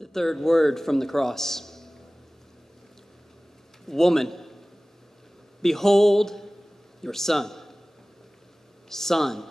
The third word from the cross Woman, behold your son. Son,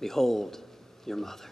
behold your mother.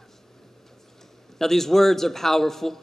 Now, these words are powerful,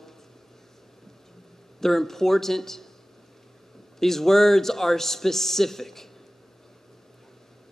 they're important. These words are specific.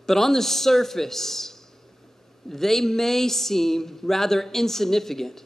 But on the surface, they may seem rather insignificant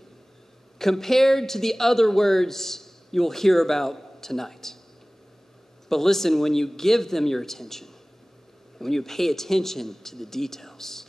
compared to the other words you'll hear about tonight. But listen, when you give them your attention, and when you pay attention to the details,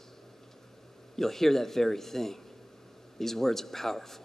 you'll hear that very thing. These words are powerful.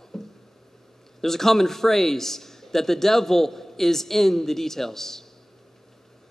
There's a common phrase that the devil is in the details.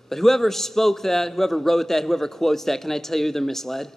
But whoever spoke that, whoever wrote that, whoever quotes that, can I tell you they're misled?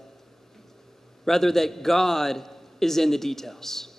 Rather, that God is in the details.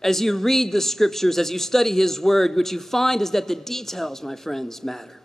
As you read the scriptures, as you study his word, what you find is that the details, my friends, matter.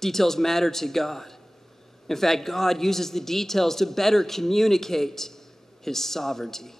Details matter to God. In fact, God uses the details to better communicate his sovereignty.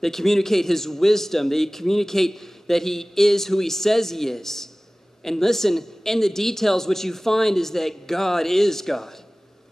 They communicate his wisdom, they communicate that he is who he says he is. And listen, in the details, what you find is that God is God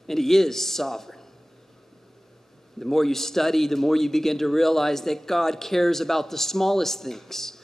and he is sovereign. The more you study, the more you begin to realize that God cares about the smallest things.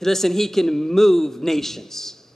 Listen, He can move nations.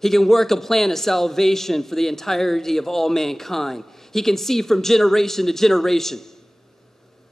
He can work a plan of salvation for the entirety of all mankind. He can see from generation to generation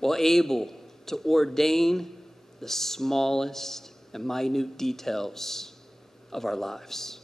while able to ordain the smallest and minute details of our lives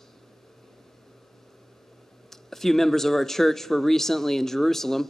few members of our church were recently in Jerusalem,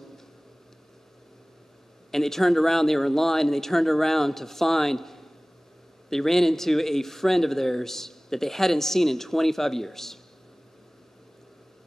and they turned around, they were in line, and they turned around to find they ran into a friend of theirs that they hadn't seen in 25 years.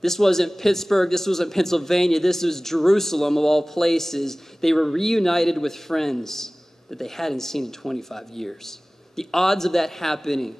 This wasn't Pittsburgh, this wasn't Pennsylvania, this was Jerusalem of all places. They were reunited with friends that they hadn't seen in 25 years. The odds of that happening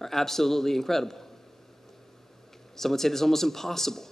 are absolutely incredible. Some would say this is almost impossible.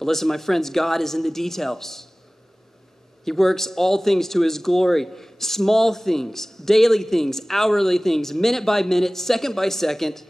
But listen, my friends, God is in the details. He works all things to his glory small things, daily things, hourly things, minute by minute, second by second.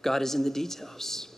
God is in the details.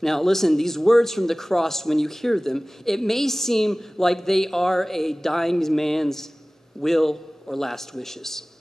Now, listen, these words from the cross, when you hear them, it may seem like they are a dying man's will or last wishes.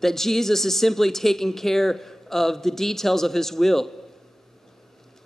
That Jesus is simply taking care of the details of his will.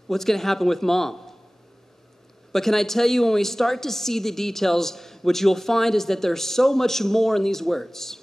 What's going to happen with mom? But can I tell you, when we start to see the details, what you'll find is that there's so much more in these words.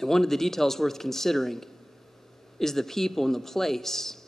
And one of the details worth considering is the people and the place.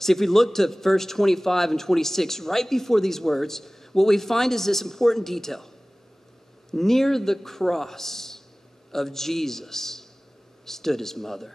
See, if we look to verse 25 and 26, right before these words, what we find is this important detail. Near the cross of Jesus stood his mother.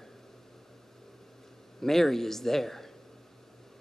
Mary is there.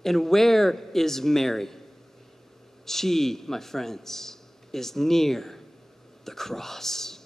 And where is Mary? She, my friends, is near the cross.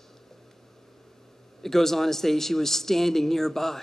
It goes on to say she was standing nearby.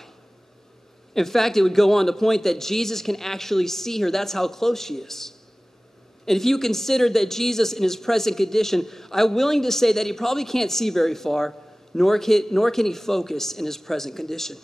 In fact, it would go on to point that Jesus can actually see her. That's how close she is. And if you consider that Jesus, in his present condition, I'm willing to say that he probably can't see very far, nor can, nor can he focus in his present condition.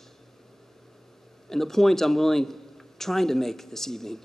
And the point I'm willing trying to make this evening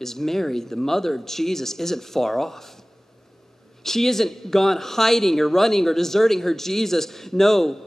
is Mary, the mother of Jesus, isn't far off. She isn't gone hiding or running or deserting her Jesus. No,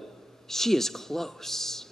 she is close.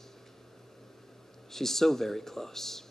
She's so very close.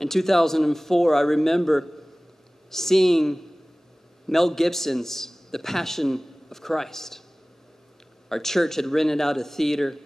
In 2004, I remember seeing Mel Gibson's The Passion of Christ. Our church had rented out a theater,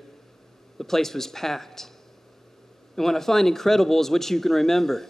the place was packed. And what I find incredible is what you can remember.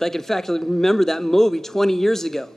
Like, in fact, I remember that movie 20 years ago.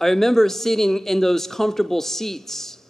I remember sitting in those comfortable seats,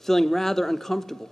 feeling rather uncomfortable.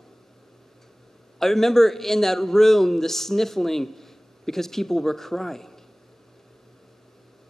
I remember in that room the sniffling because people were crying.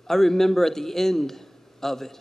I remember at the end of it,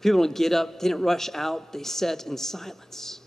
people didn't get up, they didn't rush out, they sat in silence.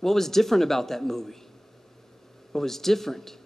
What was different about that movie? What was different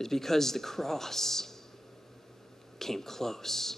is because the cross came close.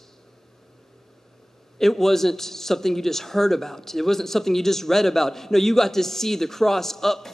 It wasn't something you just heard about. It wasn't something you just read about. No, you got to see the cross up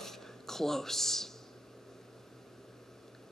close.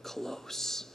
Close.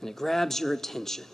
And it grabs your attention.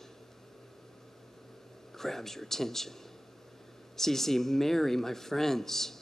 Grabs your attention. See, see, Mary, my friends,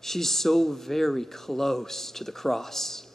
she's so very close to the cross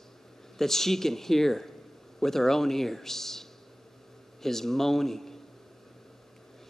that she can hear with her own ears his moaning.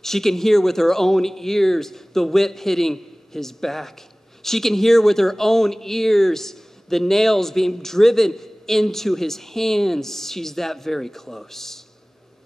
She can hear with her own ears the whip hitting his back. She can hear with her own ears the nails being driven into his hands. She's that very close.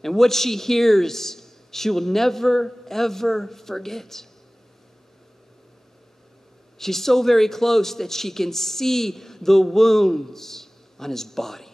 And what she hears, she will never, ever forget. She's so very close that she can see the wounds on his body.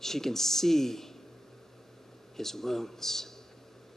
She can see his wounds,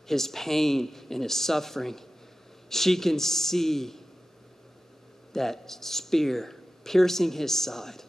his pain, and his suffering. She can see that spear piercing his side.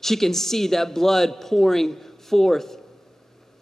She can see that blood pouring forth.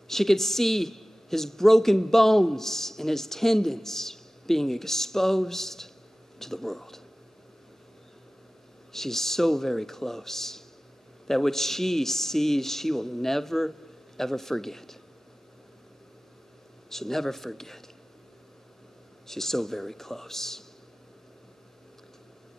She could see his broken bones and his tendons being exposed to the world. She's so very close that what she sees, she will never, ever forget. She'll never forget. She's so very close.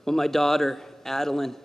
When my daughter, Adeline,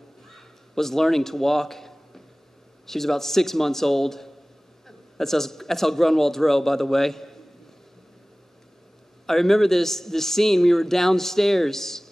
was learning to walk, she was about six months old. That's how, that's how Grunwald row, by the way. I remember this, this scene. We were downstairs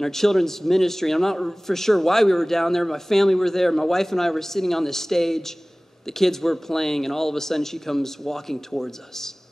in our children's ministry. I'm not for sure why we were down there. My family were there. My wife and I were sitting on the stage. The kids were playing, and all of a sudden she comes walking towards us.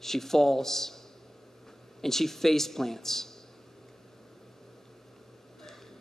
She falls and she face plants.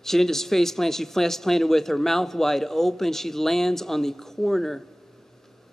She didn't just face plant, she face planted with her mouth wide open. She lands on the corner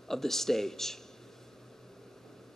of the stage.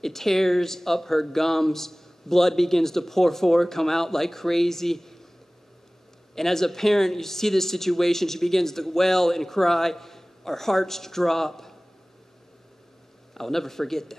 It tears up her gums blood begins to pour forth, come out like crazy. And as a parent, you see this situation, she begins to wail and cry. Our hearts drop. I will never forget that.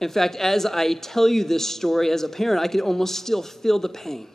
In fact, as I tell you this story as a parent, I can almost still feel the pain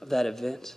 of that event.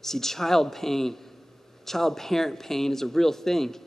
See, child pain, child parent pain is a real thing.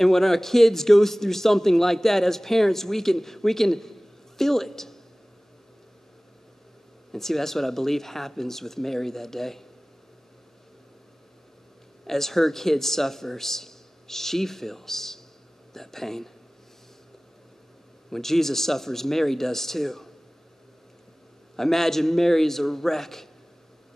And when our kids go through something like that, as parents, we can, we can feel it. And see, that's what I believe happens with Mary that day. As her kid suffers, she feels that pain. When Jesus suffers, Mary does too. Imagine Mary is a wreck,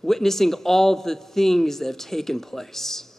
witnessing all the things that have taken place.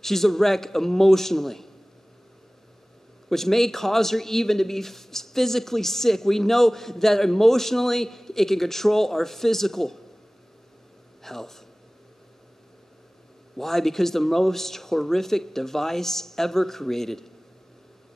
She's a wreck emotionally, which may cause her even to be physically sick. We know that emotionally it can control our physical health. Why? Because the most horrific device ever created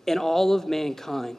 in all of mankind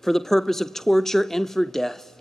for the purpose of torture and for death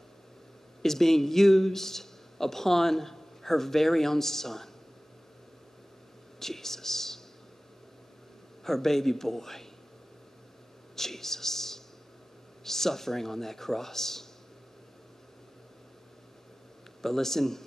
is being used upon her very own son, Jesus her baby boy, Jesus, suffering on that cross. But listen,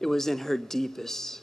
it was in her deepest,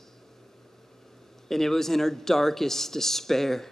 and it was in her darkest despair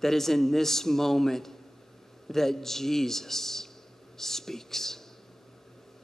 that is in this moment that Jesus speaks.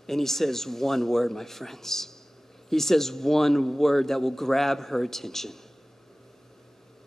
And he says one word, my friends. He says one word that will grab her attention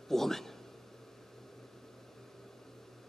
woman.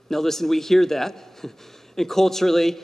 Now, listen, we hear that, and culturally,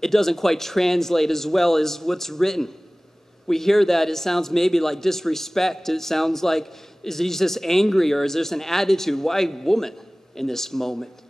it doesn't quite translate as well as what's written. We hear that, it sounds maybe like disrespect. It sounds like, is he just angry or is there an attitude? Why woman in this moment?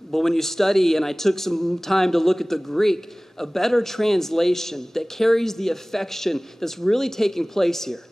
But when you study, and I took some time to look at the Greek, a better translation that carries the affection that's really taking place here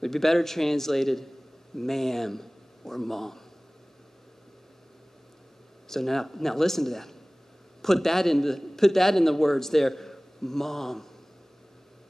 would be better translated ma'am or mom. So now, now listen to that. Put that in the, put that in the words there, mom.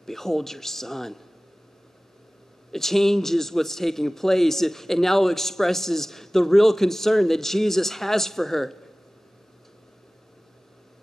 Behold your son. It changes what's taking place. It, it now expresses the real concern that Jesus has for her.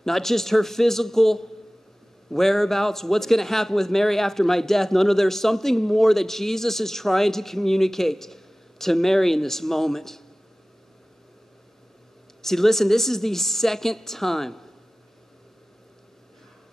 Not just her physical whereabouts, what's going to happen with Mary after my death. No, no, there's something more that Jesus is trying to communicate to Mary in this moment. See, listen, this is the second time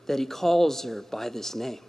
that he calls her by this name.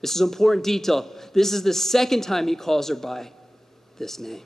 This is important detail. This is the second time he calls her by this name.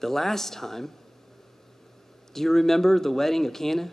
The last time, do you remember the wedding of Cana?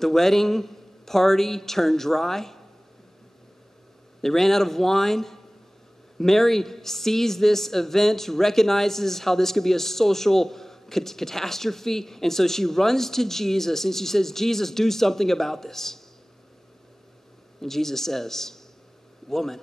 The wedding party turned dry. They ran out of wine. Mary sees this event, recognizes how this could be a social catastrophe, and so she runs to Jesus and she says, Jesus, do something about this. And Jesus says, Woman,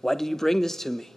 why did you bring this to me?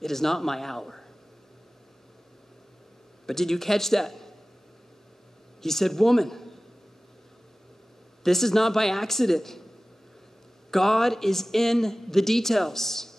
It is not my hour. But did you catch that? He said, Woman, this is not by accident. God is in the details.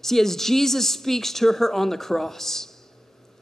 See, as Jesus speaks to her on the cross,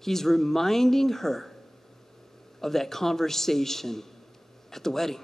he's reminding her of that conversation at the wedding.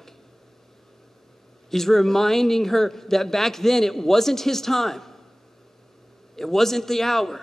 He's reminding her that back then it wasn't his time, it wasn't the hour.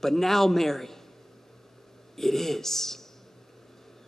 But now, Mary, it is.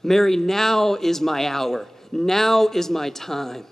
Mary, now is my hour. Now is my time.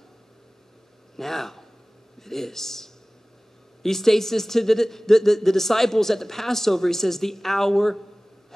Now it is. He states this to the, the, the, the disciples at the Passover. He says, The hour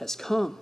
has come.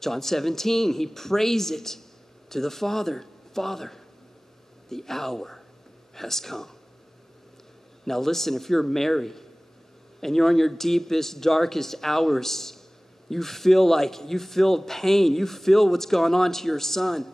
John 17, he prays it to the Father Father, the hour has come. Now, listen, if you're Mary and you're on your deepest, darkest hours, you feel like you feel pain, you feel what's going on to your son,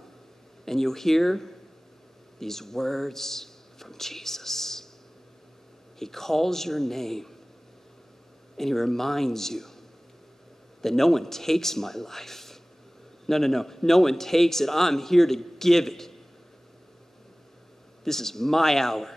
and you hear these words from Jesus. He calls your name and he reminds you that no one takes my life. No, no, no. No one takes it. I'm here to give it. This is my hour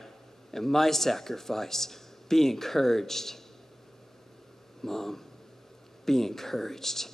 and my sacrifice. Be encouraged. Mom, be encouraged.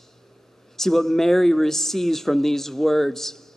See, what Mary receives from these words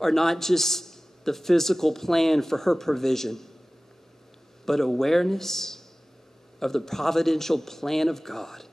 are not just the physical plan for her provision, but awareness of the providential plan of God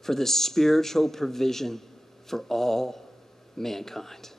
for the spiritual provision for all mankind.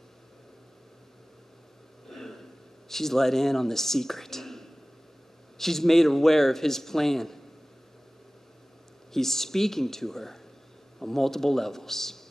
She's let in on the secret. She's made aware of his plan. He's speaking to her on multiple levels.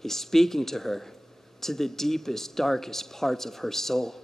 He's speaking to her to the deepest, darkest parts of her soul.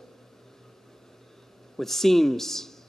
What seems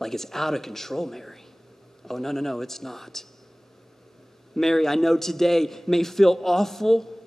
like it's out of control, Mary. Oh, no, no, no, it's not. Mary, I know today may feel awful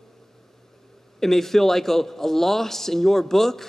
it may feel like a, a loss in your book.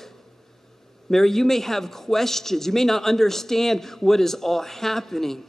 Mary, you may have questions. You may not understand what is all happening.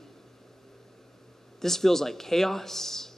This feels like chaos.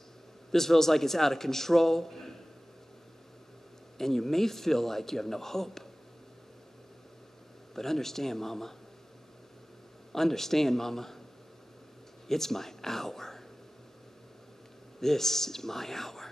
This feels like it's out of control. And you may feel like you have no hope. But understand, Mama. Understand, Mama. It's my hour. This is my hour.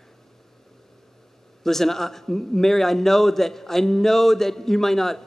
Listen, uh, Mary, I know that I know that you might not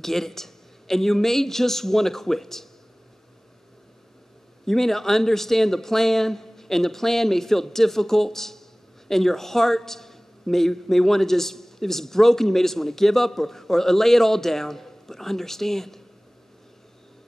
get it, and you may just want to quit. You may not understand the plan, and the plan may feel difficult, and your heart may, may want to just, if it's broken, you may just want to give up or, or lay it all down. But understand,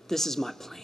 this is my plan.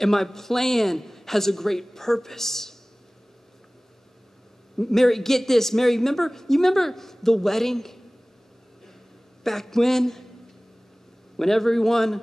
And my plan has a great purpose. Mary, get this, Mary, remember, you remember the wedding back when? When everyone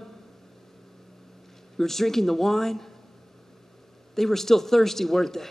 was drinking the wine? They were still thirsty, weren't they?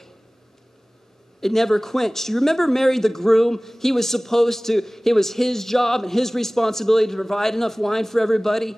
It never quenched. You remember Mary, the groom? He was supposed to, it was his job and his responsibility to provide enough wine for everybody,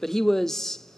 but he was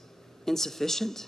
insufficient.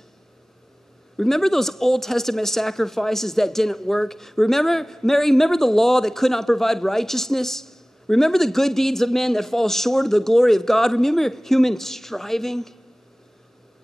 Remember those Old Testament sacrifices that didn't work? Remember, Mary, remember the law that could not provide righteousness? Remember the good deeds of men that fall short of the glory of God? Remember human striving?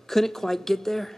Couldn't quite get there?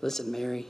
Listen, Mary,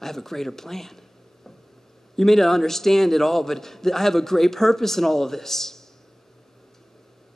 I have a greater plan. You may not understand it all, but I have a great purpose in all of this.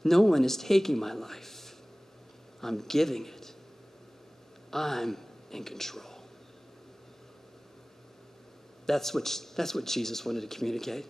No one is taking my life, I'm giving it. I'm in control. That's what, that's what Jesus wanted to communicate.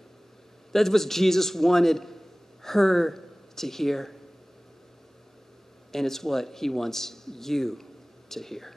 That's what Jesus wanted her to hear. And it's what he wants you to hear.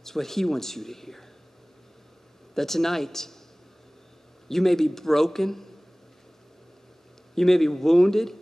It's what he wants you to hear. That tonight, you may be broken, you may be wounded,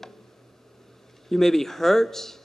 you may be hurt,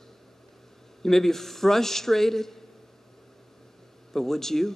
you may be frustrated, but would you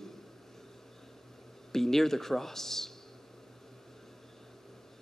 be near the cross?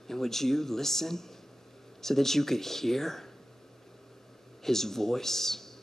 And would you listen so that you could hear his voice?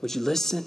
Would you listen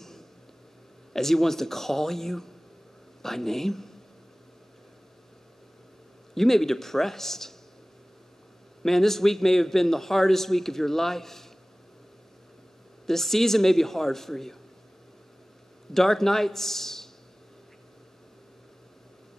as he wants to call you by name? You may be depressed. Man, this week may have been the hardest week of your life. This season may be hard for you. Dark nights.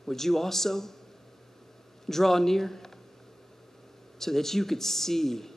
Would you also draw near so that you could see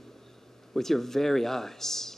with your very eyes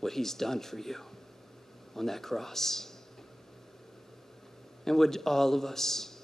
what He's done for you on that cross? And would all of us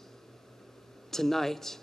tonight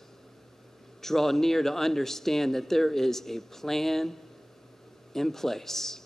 draw near to understand that there is a plan in place,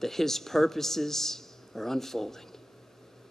that His purposes are unfolding.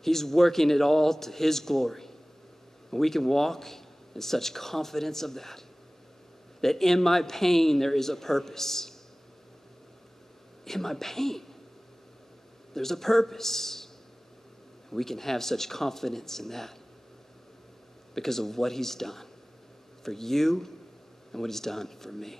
He's working it all to His glory. And we can walk in such confidence of that, that in my pain there is a purpose. In my pain, there's a purpose. We can have such confidence in that because of what He's done for you and what He's done for me.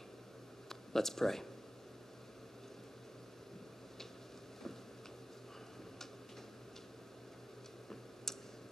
Let's pray.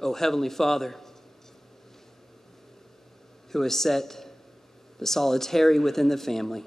Oh, Heavenly Father, who has set the solitary within the family,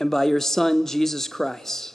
and by your Son, Jesus Christ,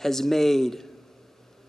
has made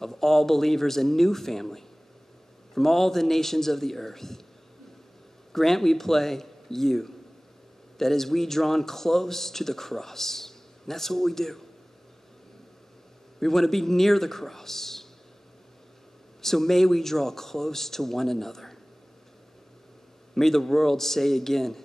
of all believers a new family from all the nations of the earth. Grant, we pray, you, that as we drawn close to the cross, that's what we do. We want to be near the cross. So may we draw close to one another. May the world say again,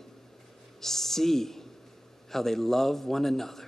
see how they love one another.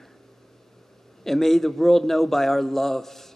And may the world know by our love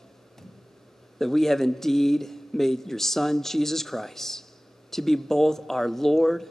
that we have indeed made your Son, Jesus Christ, to be both our Lord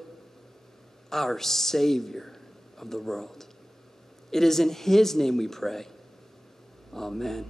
our Savior of the world. It is in His name we pray. Amen.